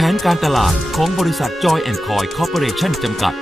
ผนการตลาดของบริษัท Joy and Coy Corporation จำกัด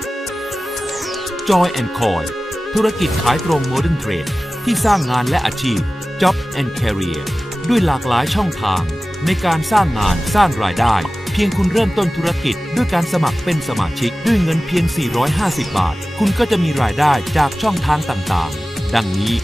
Joy and Coy ธุรกิจขายตรง Modern Trade ที่สร้างงานและอาชีพ Job and Career ด้วยหลากหลายช่องทาง ในการสร้างงานสร้างรายได้ เพียงคุณเริ่มต้นธุรกิจด้วยการสมัครเป็นสมาชิกด้วยเงินเพียง 450 บาท คุณก็จะมีรายได้จากช่องทางต่างๆ ดังนี้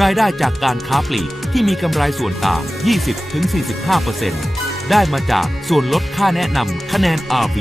รายได้จากการค้าปลีกที่มีกำไรส่วนต่าง 20-45% ได้มาจากส่วนลดค่าแนะนำคะแนน RV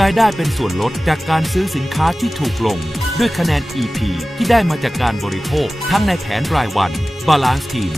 รายได้เป็นส่วนลดจากการซื้อสินค้าที่ถูกลง ด้วยคะแนน EP ที่ได้มาจากการบริโภค ทั้งในแผนรายวัน Balance Team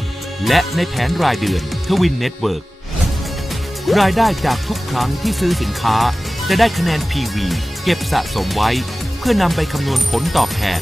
และในแผนรายเดือน Twin Network รายได้จากทุกครั้งที่ซื้อสินค้า จะได้คะแนน PV เก็บสะสมไว้ เพื่อนำไปคำนวณผลตอบแทน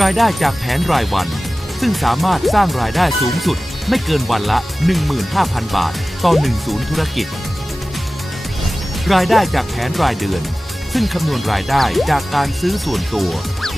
รายได้จากแผนรายวัน ซึ่งสามารถสร้างรายได้สูงสุด ไม่เกินวันละ 15,000 บาท ต่อ 1 ศูนย์ธุรกิจ รายได้จากแผนรายเดือน ซึ่งคำนวณรายได้จากการซื้อส่วนตัว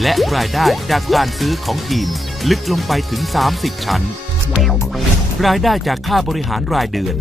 และรายได้จากการซื้อของทีม ลึกลงไปถึง 30 ชั้น รายได้จากค่าบริหารรายเดือน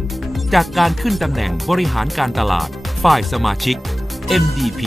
จากการขึ้นตำแหน่งบริหารการตลาด ฝ่ายสมาชิก MDP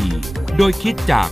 โดยคิดจาก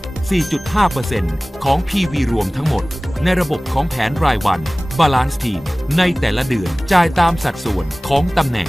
4.5%ของ PV รวมทั้งหมด ในระบบของแผนรายวัน Balance Team ในแต่ละเดือนจ่ายตามสัดส่วนของตำแหน่ง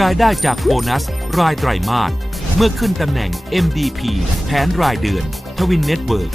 รายได้จากโบนัส รายไตรมาสเมื่อขึ้นตำแหน่ง MDP แผนรายเดือน Twin Network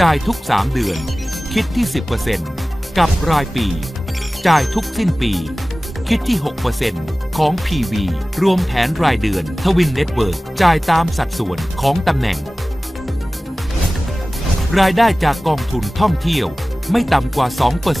จ่ายทุก 3 เดือน คิดที่ 10%กับรายปี จ่ายทุกสิ้นปี คิดที่ 6%ของ PV รวมแผนรายเดือน Twin Network จ่ายตามสัดส่วนของตำแหน่ง รายได้จากกองทุนท่องเที่ยว ไม่ต่ำกว่า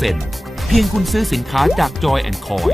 2%เพียงคุณซื้อสินค้าจาก Joy Coy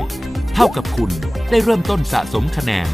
เท่ากับคุณได้เริ่มต้นสะสมคะแนน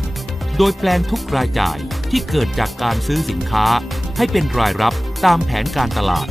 โดยแปลงทุกรายจ่ายที่เกิดจากการซื้อสินค้า ให้เป็นรายรับตามแผนการตลาด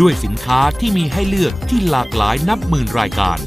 ด้วยสินค้าที่มีให้เลือกที่หลากหลายนับหมื่นรายการ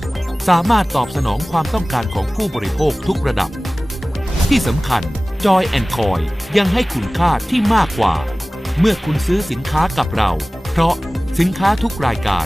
สามารถตอบสนองความต้องการของผู้บริโภคทุกระดับ ที่สำคัญ Joy Coy ยังให้คุณค่าที่มากกว่า เมื่อคุณซื้อสินค้ากับเรา เพราะสินค้าทุกรายการ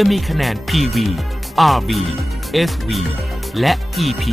จะมีคะแนน PV RV SV และ EP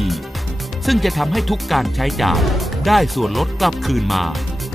ซึ่งจะทำให้ทุกการใช้จ่ายได้ส่วนลดกลับคืนมา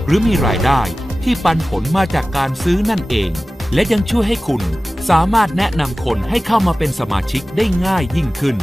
หรือมีรายได้ที่ปันผลมาจากการซื้อนั่นเอง และยังช่วยให้คุณสามารถแนะนำคนให้เข้ามาเป็นสมาชิกได้ง่ายยิ่งขึ้น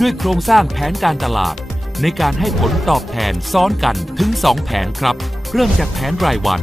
ด้วยโครงสร้างแผนการตลาด ในการให้ผลตอบแทนซ้อนกันถึง 2 แผนครับ เริ่มจากแผนรายวัน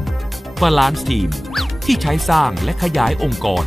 Balance Team ที่ใช้สร้างและขยายองค์กร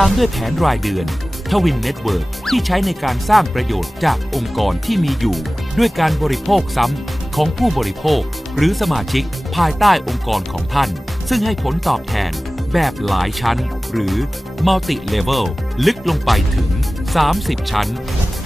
ตามด้วยแผนรายเดือน Twin Network ที่ใช้ในการสร้างประโยชน์จากองค์กรที่มีอยู่ ด้วยการบริโภคซ้ำของผู้บริโภค หรือสมาชิกภายใต้องค์กรของท่าน ซึ่งให้ผลตอบแทนแบบหลายชั้น หรือ Multi Level ลึกลงไปถึง 30 ชั้น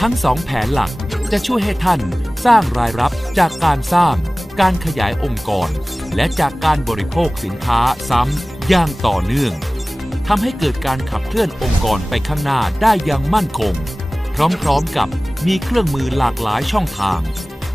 ทั้ง2แผนหลักจะช่วยให้ท่านสร้างรายรับจากการสร้าง การขยายองค์กร และจากการบริโภคสินค้าซ้ำอย่างต่อเนื่อง ทำให้เกิดการขับเคลื่อนองค์กรไปข้างหน้าได้อย่างมั่นคง พร้อมๆกับมีเครื่องมือหลากหลายช่องทาง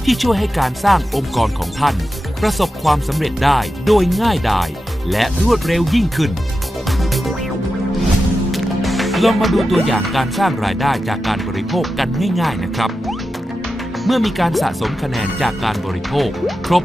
ที่ช่วยให้การสร้างองค์กรของท่าน ประสบความสำเร็จได้โดยง่ายดายและรวดเร็วยิ่งขึ้นลองมาดูตัวอย่างการสร้างรายได้จากการบริโภคกันง่าย ๆนะครับ เมื่อมีการสะสมคะแนนจากการบริโภค ครบ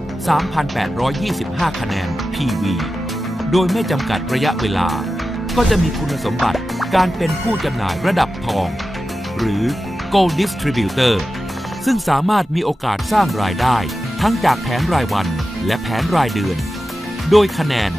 3,825 คะแนน PV โดยไม่จำกัดระยะเวลา ก็จะมีคุณสมบัติการเป็นผู้จำหน่ายระดับทอง หรือ Gold Distributor ซึ่งสามารถมีโอกาสสร้างรายได้ ทั้งจากแผนรายวันและแผนรายเดือน โดยคะแนน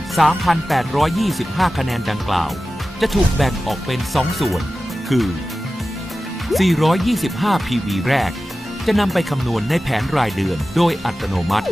3,825 คะแนนดังกล่าว จะถูกแบ่งออกเป็น 2 ส่วน คือ 425 PV แรก จะนำไปคำนวณในแผนรายเดือนโดยอัตโนมัติ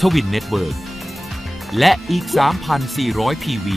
Twin Network และอีก 3,400 PV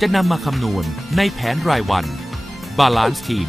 จะนำมาคำนวณในแผนรายวัน Balance Team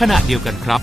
ขณะเดียวกันครับ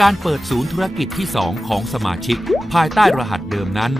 การเปิดศูนย์ธุรกิจที่ 2 ของสมาชิก ภายใต้รหัสเดิมนั้น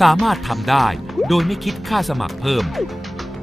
สามารถทำได้โดยไม่คิดค่าสมัครเพิ่ม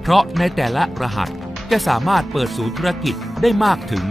เพราะในแต่ละรหัสจะสามารถเปิดศูนย์ธุรกิจได้มากถึง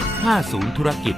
15 ศูนย์ธุรกิจ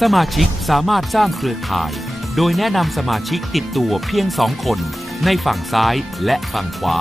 สมาชิกสามารถสร้างเครือข่าย โดยแนะนำสมาชิกติดตัวเพียงสองคน ในฝั่งซ้ายและฝั่งขวา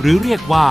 หรือเรียกว่า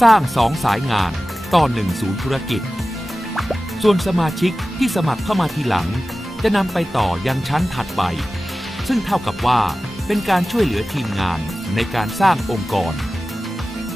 สร้างสองสายงานต่อหนึ่งศูนย์ธุรกิจ ส่วนสมาชิกที่สมัครเข้ามาทีหลัง จะนำไปต่อยังชั้นถัดไป ซึ่งเท่ากับว่าเป็นการช่วยเหลือทีมงานในการสร้างองค์กร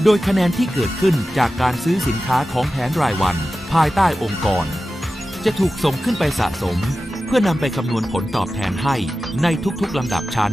โดยคะแนนที่เกิดขึ้นจากการซื้อสินค้าของแผนรายวันภายใต้องค์กร จะถูกส่งขึ้นไปสะสม เพื่อนำไปคำนวณผลตอบแทนให้ในทุกๆลำดับชั้น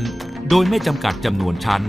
โดยไม่จำกัดจำนวนชั้น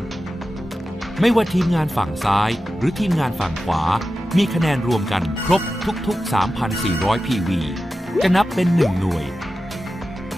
ไม่ว่าทีมงานฝั่งซ้าย หรือทีมงานฝั่งขวา มีคะแนนรวมกันครบทุกๆ 3,400 PV จะนับเป็น 1 หน่วย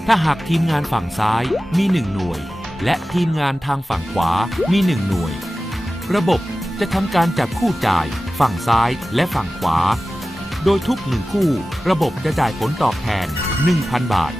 ถ้าหากทีมงานฝั่งซ้ายมี 1 หน่วย และทีมงานทางฝั่งขวามี 1 หน่วย ระบบจะทำการจับคู่จ่าย ฝั่งซ้ายและฝั่งขวา โดยทุกหนึ่งคู่ ระบบจะจ่ายผลตอบแทน 1,000 บาท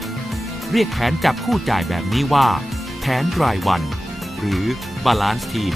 เรียกแผนจับคู่จ่ายแบบนี้ว่า แผนรายวัน หรือ Balance Team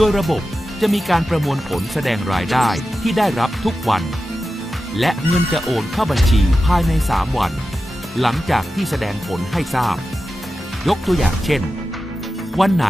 โดยระบบจะมีการประมวลผลแสดงรายได้ที่ได้รับทุกวัน และเงินจะโอนเข้าบัญชีภายใน 3 วัน หลังจากที่แสดงผลให้ทราบ ยกตัวอย่างเช่น วันไหน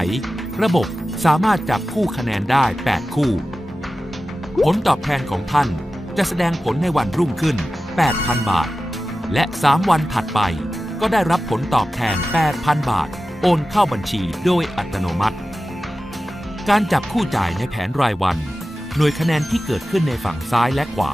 ระบบสามารถจับคู่คะแนนได้ 8 คู่ ผลตอบแทนของท่านจะแสดงผลในวันรุ่งขึ้น 8,000 บาท และ 3 วันถัดไป ก็ได้รับผลตอบแทน 8,000 บาท โอนเข้าบัญชีโดยอัตโนมัติ การจับคู่จ่ายในแผนรายวัน หน่วยคะแนนที่เกิดขึ้นในฝั่งซ้ายและขวา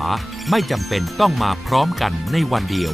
ไม่จำเป็นต้องมาพร้อมกันในวันเดียว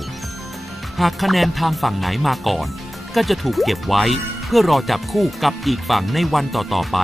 หากคะแนนทางฝั่งไหนมาก่อน ก็จะถูกเก็บไว้ เพื่อรอจับคู่กับอีกฝั่งในวันต่อๆไป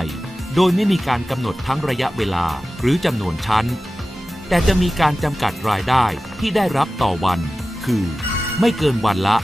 โดยไม่มีการกำหนดทั้งระยะเวลาหรือจำนวนชั้น แต่จะมีการจำกัดรายได้ที่ได้รับต่อวัน คือ ไม่เกินวันละ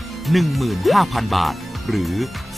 15,000 บาท หรือ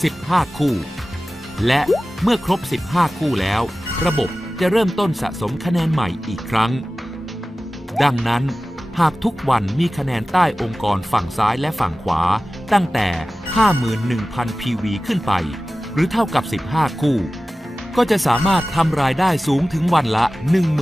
15 คู่ และ เมื่อครบ 15 คู่แล้ว ระบบจะเริ่มต้นสะสมคะแนนใหม่อีกครั้ง ดังนั้น หากทุกวันมีคะแนนใต้องค์กรฝั่งซ้ายและฝั่งขวา ตั้งแต่ 51,000 PV ขึ้นไป หรือเท่ากับ 15 คู่ ก็จะสามารถทำรายได้สูงถึงวันละ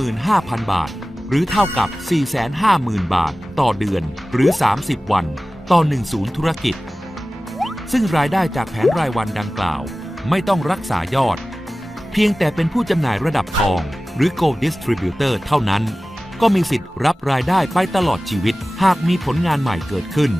15,000 บาท หรือเท่ากับ 450,000 บาท ต่อเดือนหรือ 30 วัน ต่อ1ศูนย์ธุรกิจ ซึ่งรายได้จากแผนรายวันดังกล่าว ไม่ต้องรักษายอด เพียงแต่เป็นผู้จำหน่ายระดับทอง หรือ Gold Distributor เท่านั้น ก็มีสิทธิ์รับรายได้ไปตลอดชีวิต หากมีผลงานใหม่เกิดขึ้น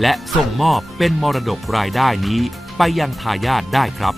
และส่งมอบเป็นมรดกรายได้นี้ไปยังทายาทได้ครับ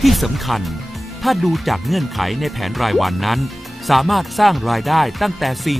ที่สำคัญ ถ้าดูจากเงื่อนไขในแผนรายวันนั้น สามารถสร้างรายได้ตั้งแต่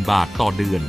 450,000 บาทต่อเดือน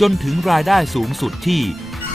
จนถึงรายได้สูงสุดที่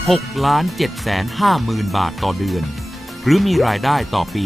6ล้าน7 5 0 0 0 0บาทต่อเดือน หรือมีรายได้ต่อปี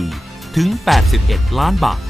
ถึง 81 ล้านบาท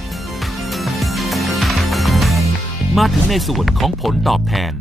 มาถึงในส่วนของผลตอบแทน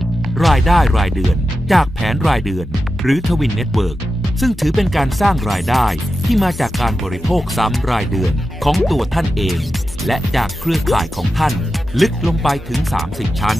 รายได้รายเดือน จากแผนรายเดือน หรือทวินเน็ตเวิร์กซึ่งถือเป็นการสร้างรายได้ที่มาจากการบริโภคซ้ำรายเดือนของตัวท่านเอง และจากเครือข่ายของท่าน ลึกลงไปถึง 30 ชั้น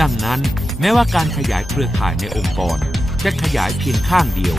ดังนั้น แม้ว่าการขยายเครือข่ายในองค์กร จะขยายเพียงข้างเดียว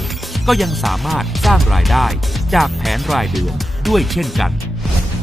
ก็ยังสามารถสร้างรายได้จากแผนรายเดือนด้วยเช่นกัน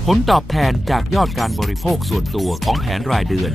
ผลตอบแทนจากยอดการบริโภคส่วนตัวของแผนรายเดือน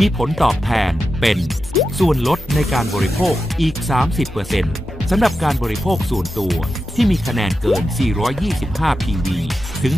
มีผลตอบแทนเป็น ส่วนลดในการบริโภคอีก 30%สำหรับการบริโภคส่วนตัวที่มีคะแนนเกิน 425 PV ถึง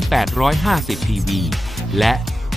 850 PV และ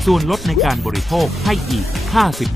ส่วนลดในการบริโภคให้อีก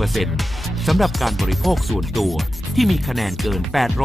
50%สำหรับการบริโภคส่วนตัว ที่มีคะแนนเกิน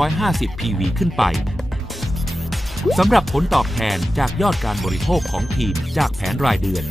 850 PV ขึ้นไปสำหรับผลตอบแทนจากยอดการบริโภคของทีมจากแผนรายเดือน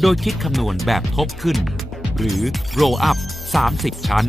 โดยคิดคำนวณแบบทบขึ้น หรือ roll up 30 ชั้น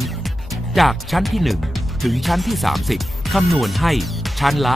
จากชั้นที่ 1 ถึงชั้นที่ 30 คำนวณให้ชั้นละ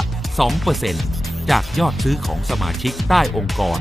2%จากยอดซื้อของสมาชิกใต้องค์กร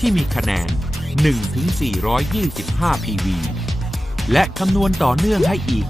ที่มีคะแนน1ถึง425 PV และคำนวณต่อเนื่องให้อีก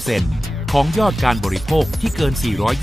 1% ของยอดการบริโภคที่เกิน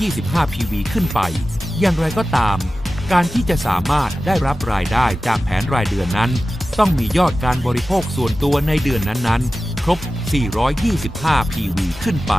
425 PV ขึ้นไป อย่างไรก็ตาม การที่จะสามารถได้รับรายได้จากแผนรายเดือนนั้น ต้องมียอดการบริโภคส่วนตัวในเดือนนั้นๆ ครบ 425 PV ขึ้นไป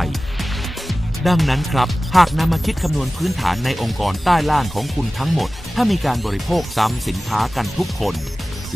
ดังนั้นครับ หากนำมาคิดคำนวณพื้นฐานในองค์กรใต้ล่างของคุณทั้งหมด ถ้ามีการบริโภคซ้ำสินค้ากันทุกคน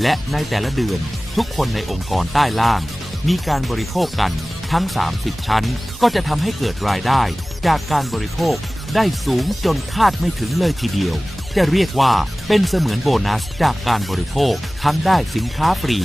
และในแต่ละเดือนทุกคนในองค์กรใต้ล่าง มีการบริโภคกัน ทั้ง 30 ชั้น ก็จะทำให้เกิดรายได้จากการบริโภคได้สูงจนคาดไม่ถึงเลยทีเดียว จะเรียกว่าเป็นเสมือนโบนัสจากการบริโภคทั้งได้สินค้าฟรี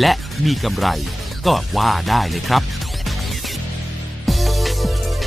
และมีกำไร ก็ว่าได้เลยครับ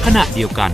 ขณะเดียวกัน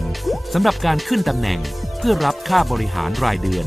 สำหรับการขึ้นตำแหน่งเพื่อรับค่าบริหารรายเดือน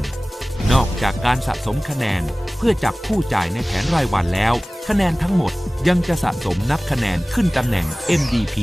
นอกจากการสะสมคะแนนเพื่อจับผู้จ่ายในแผนรายวันแล้ว คะแนนทั้งหมดยังจะสะสมนับคะแนนขึ้นตำแหน่ง MDP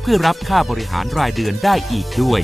เพื่อรับค่าบริหารรายเดือนได้อีกด้วย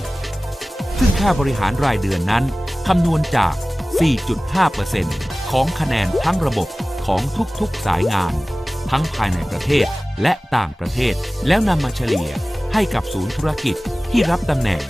ซึ่งค่าบริหารรายเดือนนั้นคำนวณจาก 4.5%ของคะแนนทั้งระบบของทุกๆสายงาน ทั้งภายในประเทศและต่างประเทศ แล้วนำมาเฉลี่ยให้กับศูนย์ธุรกิจที่รับตำแหน่ง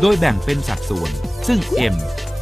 โดยแบ่งเป็นสัดส่วน ซึ่ง M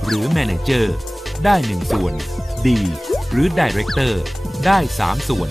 หรือ Manager ได้ 1 ส่วน D หรือ Director ได้ 3 ส่วน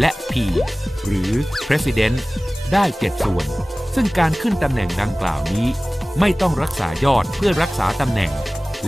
และ P หรือ President ได้ 7 ส่วน ซึ่งการขึ้นตำแหน่งดังกล่าวนี้ ไม่ต้องรักษายอดเพื่อรักษาตำแหน่ง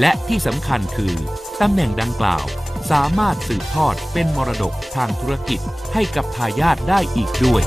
และที่สำคัญคือตำแหน่งดังกล่าว สามารถสืบทอดเป็นมรดกทางธุรกิจให้กับทายาทได้อีกด้วย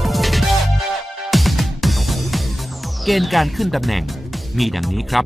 เกณฑ์การขึ้นตำแหน่งมีดังนี้ครับ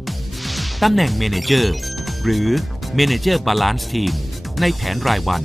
ตำแหน่งเมเนเจอร์ หรือ Manager Balance Team ในแผนรายวัน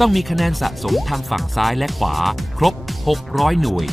ต้องมีคะแนนสะสมทางฝั่งซ้ายและขวา ครบ 600 หน่วย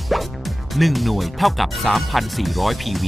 1 หน่วยเท่ากับ 3,400 PV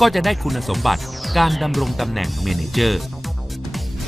ก็จะได้คุณสมบัติการดำรงตำแหน่งเมเนเจอร์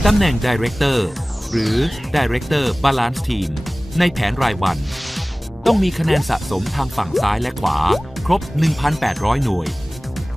ตำแหน่ง Director หรือ Director Balance Team ในแผนรายวัน ต้องมีคะแนนสะสมทางฝั่งซ้ายและขวา ครบ 1,800 หน่วย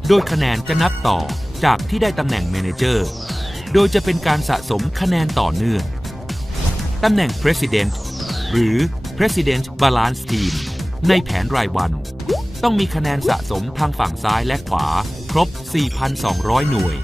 โดยคะแนนจะนับต่อจากที่ได้ตำแหน่งเมนเจอร์ โดยจะเป็นการสะสมคะแนนต่อเนื่อง ตำแหน่ง President หรือ President Balance Team ในแผนรายวัน ต้องมีคะแนนสะสมทางฝั่งซ้ายและขวา ครบ 4,200 หน่วย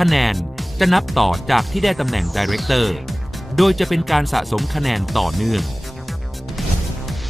คะแนนจะนับต่อจากที่ได้ตำแหน่ง Director โดยจะเป็นการสะสมคะแนนต่อเนื่อง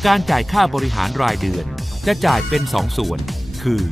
การจ่ายค่าบริหารรายเดือน จะจ่ายเป็น 2 ส่วน คือ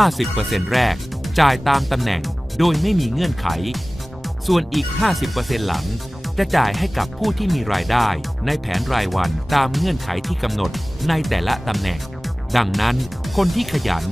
50%แรก จ่ายตามตำแหน่งโดยไม่มีเงื่อนไข ส่วนอีก 50%หลัง จะจ่ายให้กับผู้ที่มีรายได้ในแผนรายวันตามเงื่อนไขที่กำหนดในแต่ละตำแหน่ง ดังนั้นคนที่ขยัน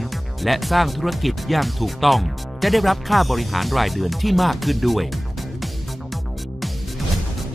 และสร้างธุรกิจอย่างถูกต้อง จะได้รับค่าบริหารรายเดือนที่มากขึ้นด้วย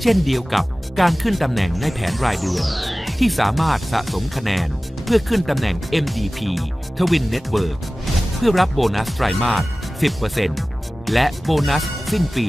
เช่นเดียวกับการขึ้นตำแหน่งในแผนรายเดือน ที่สามารถสะสมคะแนนเพื่อขึ้นตำแหน่ง MDP Twin Network เพื่อรับโบนัสไตรมาส 10% และโบนัสสิ้นปี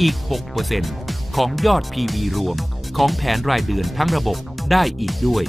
อีก 6%ของยอด PV รวมของแผนรายเดือนทั้งระบบได้อีกด้วย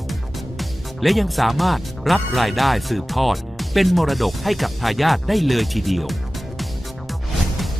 และยังสามารถรับรายได้สืบทอดเป็นมรดกให้กับทายาทได้เลยทีเดียว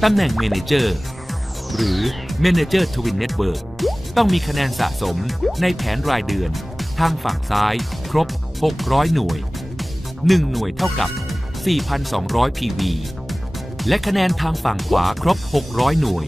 ตำแหน่งเมนเจอร์หรือ Manager Twin Network ต้องมีคะแนนสะสมในแผนรายเดือน ทางฝั่งซ้าย ครบ 600 หน่วย 1 หน่วยเท่ากับ 4,200 PV และคะแนนทางฝั่งขวาครบ 600 หน่วย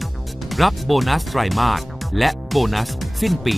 รับโบนัสไตรมาสและโบนัสสิ้นปี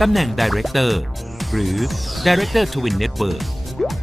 ตำแหน่ง Director หรือ Director Twin Network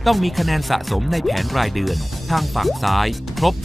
ต้องมีคะแนนสะสมในแผนรายเดือน ทางฝั่งซ้ายครบ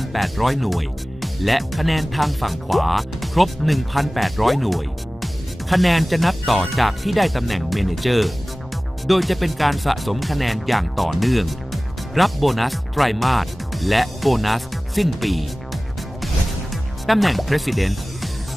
1,800 หน่วย และคะแนนทางฝั่งขวาครบ 1,800 หน่วย คะแนนจะนับต่อจากที่ได้ตำแหน่งเมนเจอร์โดยจะเป็นการสะสมคะแนนอย่างต่อเนื่อง รับโบนัสไตรมาส และโบนัสสิ้นปี ตำแหน่ง President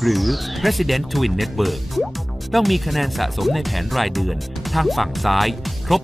หรือ President Twin Network ต้องมีคะแนนสะสมในแผนรายเดือนทางฝั่งซ้าย ครบ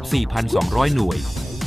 4,200 หน่วย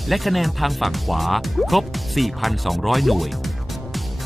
และคะแนนทางฝั่งขวา ครบ 4,200 หน่วย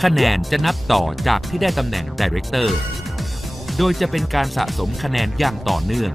คะแนนจะนับต่อจากที่ได้ตำแหน่ง Director โดยจะเป็นการสะสมคะแนนอย่างต่อเนื่อง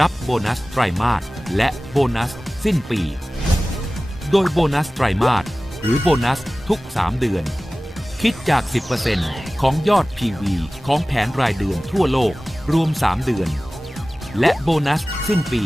รับโบนัสไตรมาสและโบนัสสิ้นปี โดยโบนัสไตรมาส หรือโบนัสทุก 3 เดือน คิดจาก 10%ของยอด PV ของแผนรายเดือนทั่วโลกรวม 3 เดือน และโบนัสสิ้นปี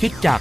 คิดจาก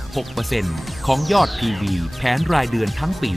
6%ของยอด PV แผนรายเดือนทั้งปี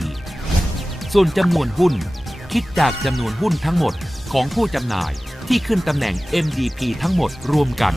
ส่วนจำนวนหุ้น คิดจากจำนวนหุ้นทั้งหมดของผู้จำหน่ายที่ขึ้นตำแหน่ง MDP ทั้งหมดรวมกัน